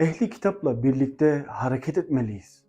Ehli kitapla birlikte hareket etmeliyiz.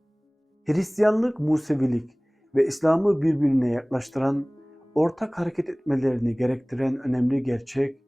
Hristiyanlık, Musevilik ve İslam'ı birbirine yaklaştıran, ortak hareket etmelerini gerektiren önemli gerçek,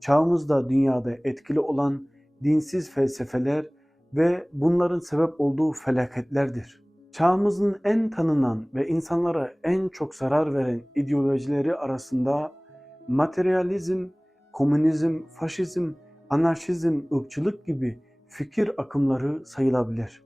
çağımızda dünyada etkili olan dinsiz felsefeler ve bunların sebep olduğu felaketlerdir. Çağımızın en tanınan ve insanlara en çok zarar veren ideolojileri arasında materyalizm, komünizm, faşizm, anarşizm, ırkçılık gibi fikir akımları sayılabilir.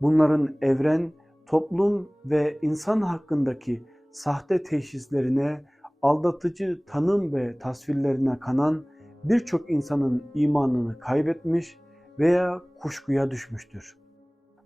Bunların evren, toplum ve insan hakkındaki sahte teşhislerine, aldatıcı tanım ve tasvirlerine kanan birçok insanın imanını kaybetmiş veya kuşkuya düşmüştür.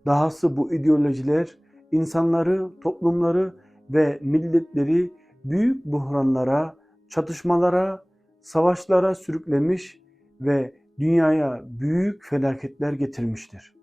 Dahası bu ideolojiler insanları, toplumları ve milletleri büyük buhranlara, çatışmalara, savaşlara sürüklemiş ve dünyaya büyük felaketler getirmiştir.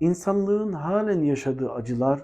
İnsanlığın halen yaşadığı acılar,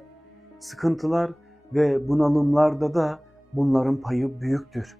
sıkıntılar ve bunalımlarda da bunların payı büyüktür.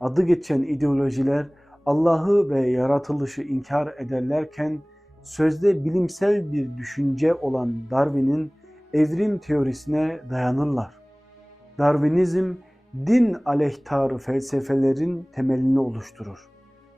Adı geçen ideolojiler Allah'ı ve yaratılışı inkar ederlerken sözde bilimsel bir düşünce olan Darwin'in evrim teorisine dayanırlar. Darwinizm din aleyhtarı felsefelerin temelini oluşturur.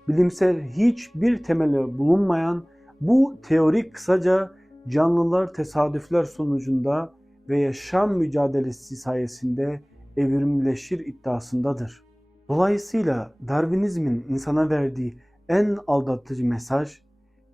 Bilimsel hiçbir temeli bulunmayan bu teori kısaca canlılar tesadüfler sonucunda ve yaşam mücadelesi sayesinde evrimleşir iddiasındadır. Dolayısıyla Darwinizmin insana verdiği en aldatıcı mesaj,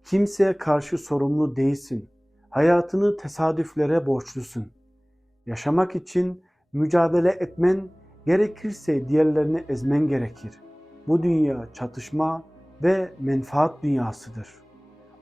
kimseye karşı sorumlu değilsin, hayatını tesadüflere borçlusun. Yaşamak için mücadele etmen, gerekirse diğerlerini ezmen gerekir. Bu dünya çatışma ve menfaat dünyasıdır.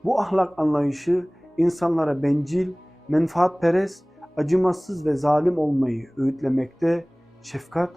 Bu ahlak anlayışı insanlara bencil, menfaatperest, acımasız ve zalim olmayı öğütlemekte, şefkat,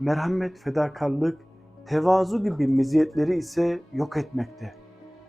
merhamet, fedakarlık, tevazu gibi meziyetleri ise yok etmekte.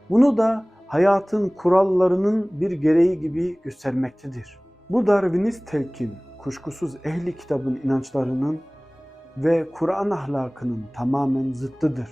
Bunu da hayatın kurallarının bir gereği gibi göstermektedir. Bu Darwinist telkin kuşkusuz ehli kitabın inançlarının ve Kur'an ahlakının tamamen zıttıdır.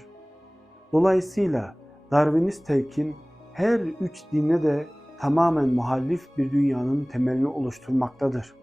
Dolayısıyla Darwinist telkin her üç dine de tamamen muhalif bir dünyanın temelini oluşturmaktadır.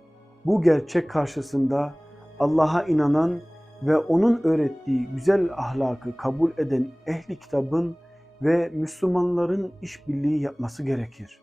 Bu gerçek karşısında Allah'a inanan ve onun öğrettiği güzel ahlakı kabul eden ehli kitabın ve Müslümanların işbirliği yapması gerekir.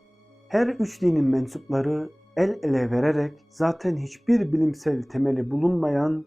Her üç dinin mensupları el ele vererek zaten hiçbir bilimsel temeli bulunmayan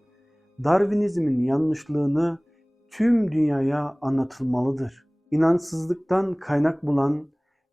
Darwinizmin yanlışlığını tüm dünyaya anlatılmalıdır. İnançsızlıktan kaynak bulan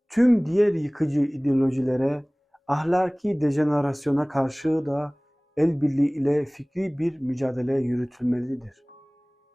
tüm diğer yıkıcı ideolojilere, ahlaki dejenerasyona karşı da el birliği ile fikri bir mücadele yürütülmelidir.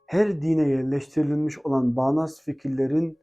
Her dine yerleştirilmiş olan bağnaz fikirlerin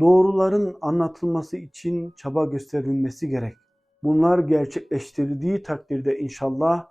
doğruların anlatılması için çaba gösterilmesi gerek. Bunlar gerçekleştirildiği takdirde inşallah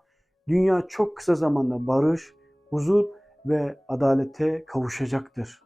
dünya çok kısa zamanda barış, huzur ve adalete kavuşacaktır.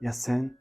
Ya sen?